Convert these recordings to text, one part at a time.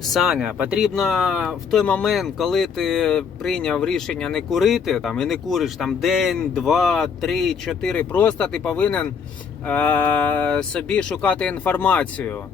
Саня, потрібно в той момент, коли ти прийняв рішення не курити там і не куриш там день, два, три, чотири. Просто ти повинен е- собі шукати інформацію,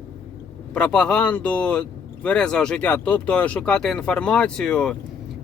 пропаганду тверезого життя, тобто шукати інформацію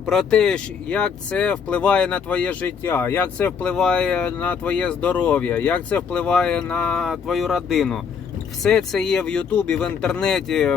про те, як це впливає на твоє життя, як це впливає на твоє здоров'я, як це впливає на твою родину. Все це є в Ютубі, в інтернеті,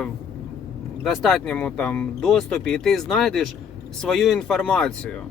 достатньому там доступі, і ти знайдеш свою інформацію.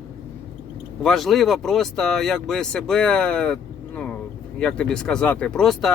Важливо просто якби себе, ну як тобі сказати, просто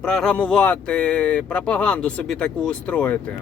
програмувати, пропаганду собі таку устроїти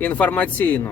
інформаційно.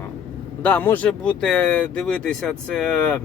Да, може бути дивитися це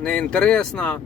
неінтересно,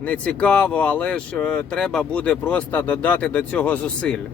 не цікаво, але ж е, треба буде просто додати до цього зусиль.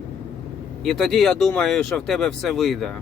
І тоді я думаю, що в тебе все вийде.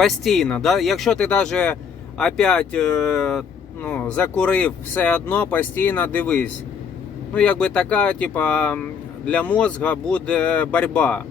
Постійно, да? якщо ти навіть опять е, ну, закурив, все одно постійно дивись. Ну, якби така, типа, для мозга буде боротьба.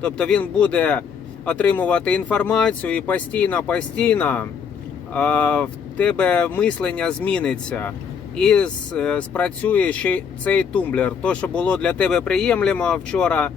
Тобто він буде отримувати інформацію і постійно, постійно а, в тебе мислення зміниться. І е, спрацює ще цей тумблер. То, що було для тебе приємлемо вчора,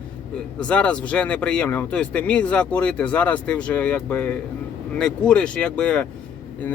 зараз вже неприємливо. Тобто ти міг закурити, зараз ти вже якби не куриш, якби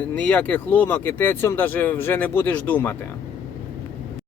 ніяких ломок, і ти о цьому навіть вже не будеш думати.